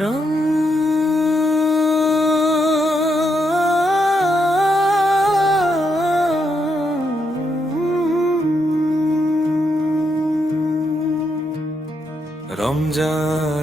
রমজান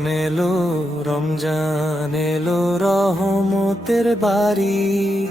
এলো রমজান এলো রহমতের বাড়ি।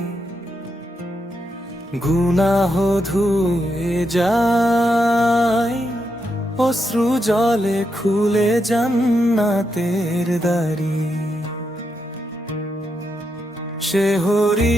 গুনাহ ধুয়ে যায়। অশ্রু জলে খুলে জান্নাতের দাড়ি। সে হরি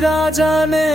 রাজানে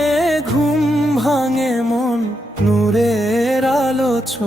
ঘুম ভাঙে মন, নূরের আলোচন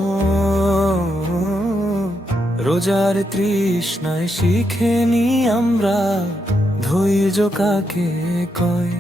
রোজার তৃষ্ণায় শিখেনি আমরা, ধৈর্য কাকে কয়?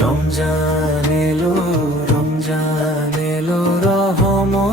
রমজান এলো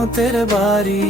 রহমতের বাড়ি।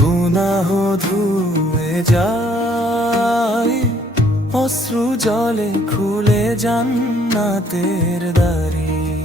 গুনাহ ধুয়ে যায় অশ্রু জলে খুলে জান্নাতের দারি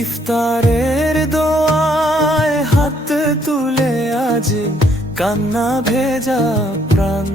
ইফতারের দোয়ায় হাত তুলে আজ কান্না ভেজা প্রাণ।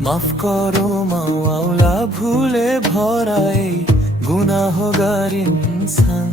মাফ করো মাওলা ভুলে ভরাই গুনা গুনাহগার ইনসান।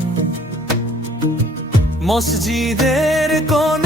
মসজিদের কোণে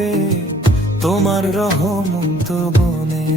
মোরে তোমার রহমত বনে।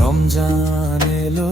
রমজান এলো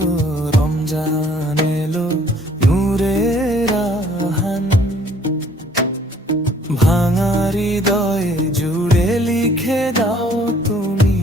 রমজান এলো, নূরের আহান। ভাঙা হৃদয়ে জুড়ে লিখে দাও তুমি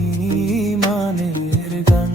মানের গান।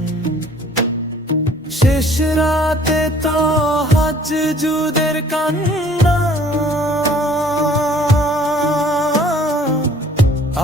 শেষ রাতে তো হাজ জুদের কান্না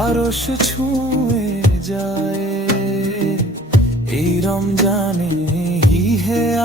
আরশ ছুঁয়ে যায়। এই রমজানে হি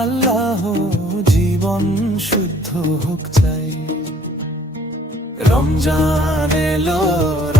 আল্লাহ, জীবন শুদ্ধ হোক চাই। রমজান এলো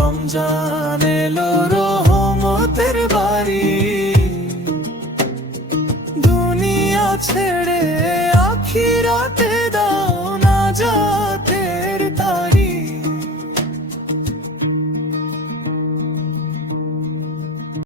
রমজান এলো, রহমতের বাড়ি। দুনিয়া ছেড়ে